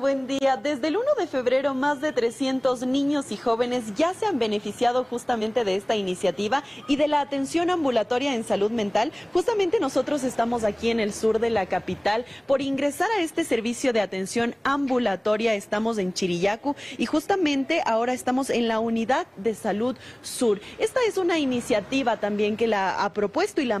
Buen día. Desde el 1 de febrero, más de 300 niños y jóvenes ya se han beneficiado justamente de esta iniciativa y de la atención ambulatoria en salud mental. Justamente nosotros estamos aquí en el sur de la capital. Por ingresar a este servicio de atención ambulatoria estamos en Chirillacu y justamente ahora estamos en la unidad de salud sur. Esta es una iniciativa también que la ha propuesto y la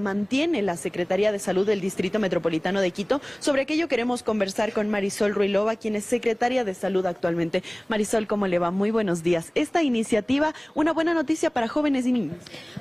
mantiene la Secretaría de Salud del Distrito Metropolitano de Quito. Sobre aquello queremos conversar con Marisol Ruilova, quien es secretaria de Salud actualmente. Marisol, ¿cómo le va? Muy buenos días. Esta iniciativa, una buena noticia para jóvenes y niños.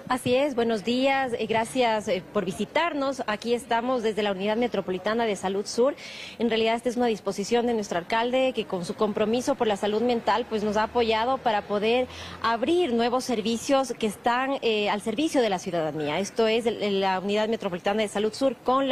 Así es, buenos días, eh, gracias eh, por visitarnos. Aquí estamos desde la Unidad Metropolitana de Salud Sur. En realidad esta es una disposición de nuestro alcalde que con su compromiso por la salud mental pues nos ha apoyado para poder abrir nuevos servicios que están eh, al servicio de la ciudadanía. Esto es la Unidad Metropolitana de Salud Sur con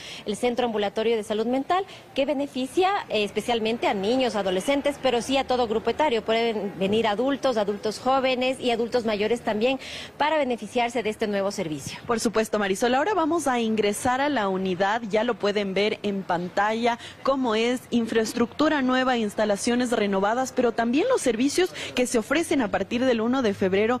el Centro Ambulatorio de Salud Mental que beneficia especialmente a niños, adolescentes, pero sí a todo grupo etario. Pueden venir adultos, adultos jóvenes y adultos mayores también para beneficiarse de este nuevo servicio. Por supuesto, Marisol. Ahora vamos a ingresar a la unidad. Ya lo pueden ver en pantalla cómo es infraestructura nueva, instalaciones renovadas, pero también los servicios que se ofrecen a partir del 1 de febrero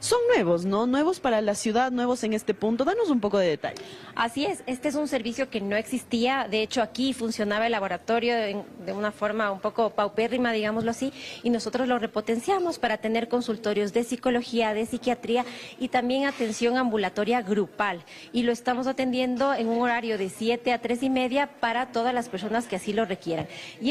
son nuevos, ¿no? Nuevos para la ciudad, nuevos en este punto. Danos un poco de detalle. Así es. Este es un servicio que no existía. De hecho, aquí funcionaba el laboratorio de una forma un poco paupérrima, digámoslo así, y nosotros lo repotenciamos para tener consultorios de psicología, de psiquiatría y también atención ambulatoria grupal. Y lo estamos atendiendo en un horario de 7 a 3 y media para todas las personas que así lo requieran. Y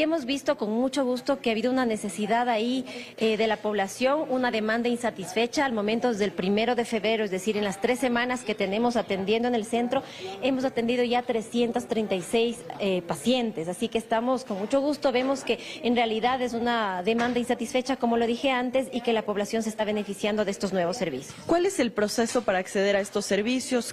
hemos visto con mucho gusto que ha habido una necesidad ahí eh, de la población, una demanda insatisfecha al momento desde el primero de febrero, es decir, en las tres semanas que tenemos atendiendo en el centro, hemos atendido ya 336 eh, pacientes. Así que estamos con mucho gusto, vemos que en realidad es una demanda insatisfecha, como lo dije antes, y que la población se está beneficiando de estos nuevos servicios. ¿Cuál es el proceso para acceder a estos servicios?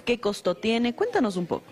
¿Qué costo tiene? Cuéntanos un poco.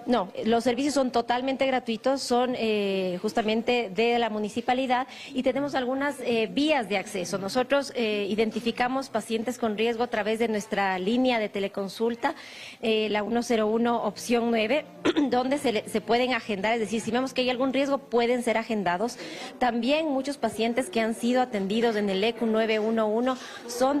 No, los servicios son totalmente gratuitos, son eh, justamente de la municipalidad y tenemos algunas eh, vías de acceso. Nosotros eh, identificamos pacientes con riesgo a través de nuestra línea de teleconsulta, la 101 opción 9, donde se, se pueden agendar, es decir, si vemos que hay algún riesgo, pueden ser agendados. También muchos pacientes que han sido atendidos en el ECU 911 son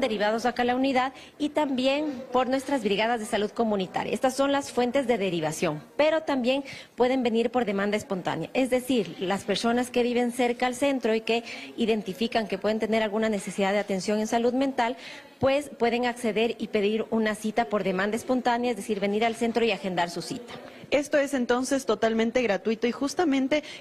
derivados acá a la unidad y también por nuestras brigadas de salud comunitaria. Estas son las fuentes de derivación, pero también pueden venir por demanda espontánea. Es decir, las personas que viven cerca al centro y que identifican que pueden tener alguna necesidad de atención en salud mental, pues pueden acceder y pedir una cita por demanda espontánea, es decir, venir al centro y agendar su cita. Esto es entonces totalmente gratuito y justamente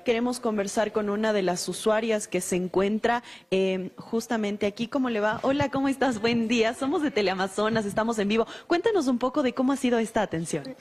queremos conversar con una de las usuarias que se encuentra eh, justamente aquí. ¿Cómo le va? Hola, ¿cómo estás? Buen día. Somos de Teleamazonas, estamos en vivo. Cuéntanos un poco de cómo ha sido esta atención.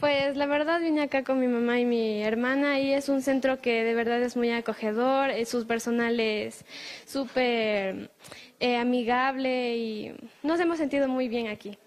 Pues la verdad vine acá con mi mamá y mi hermana y es un centro que de verdad es muy acogedor, eh, su personal es súper eh, amigable y nos hemos sentido muy bien aquí.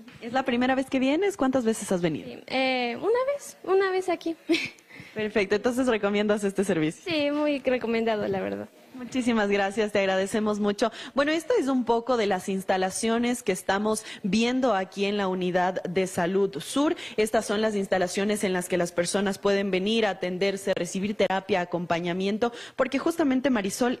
¿Es la primera vez que vienes? ¿Cuántas veces has venido? Eh, una vez, una vez aquí. Perfecto, entonces recomiendas este servicio. Sí, muy recomendado, la verdad. Muchísimas gracias, te agradecemos mucho. Bueno, esto es un poco de las instalaciones que estamos viendo aquí en la unidad de salud sur. Estas son las instalaciones en las que las personas pueden venir a atenderse, recibir terapia, acompañamiento, porque justamente Marisol,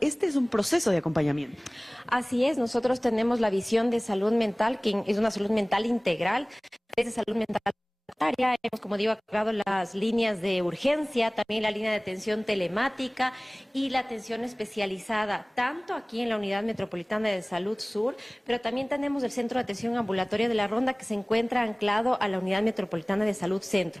este es un proceso de acompañamiento. Así es, nosotros tenemos la visión de salud mental, que es una salud mental integral, es de salud mental Hemos, como digo, activado las líneas de urgencia, también la línea de atención telemática y la atención especializada, tanto aquí en la Unidad Metropolitana de Salud Sur, pero también tenemos el Centro de Atención Ambulatoria de la Ronda que se encuentra anclado a la Unidad Metropolitana de Salud Centro.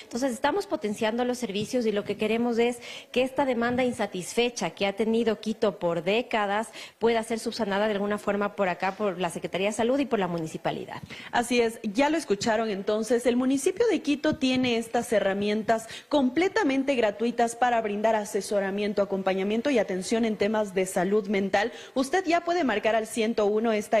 Entonces, estamos potenciando los servicios y lo que queremos es que esta demanda insatisfecha que ha tenido Quito por décadas pueda ser subsanada de alguna forma por acá, por la Secretaría de Salud y por la municipalidad. Así es, ya lo escucharon entonces, el municipio de Quito tiene estas herramientas completamente gratuitas para brindar asesoramiento, acompañamiento y atención en temas de salud mental. Usted ya puede marcar al 101. Esta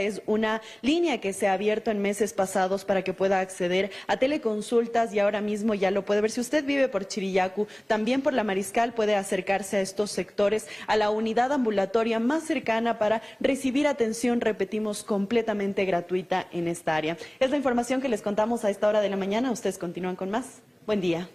es una línea que se ha abierto en meses pasados para que pueda acceder a teleconsultas y ahora mismo ya lo puede ver. Si usted vive por Chirillacu, también por la Mariscal puede acercarse a estos sectores, a la unidad ambulatoria más cercana para recibir atención, repetimos, completamente gratuita en esta área. Es la información que les contamos a esta hora de la mañana. Usted continúan con más. Buen día.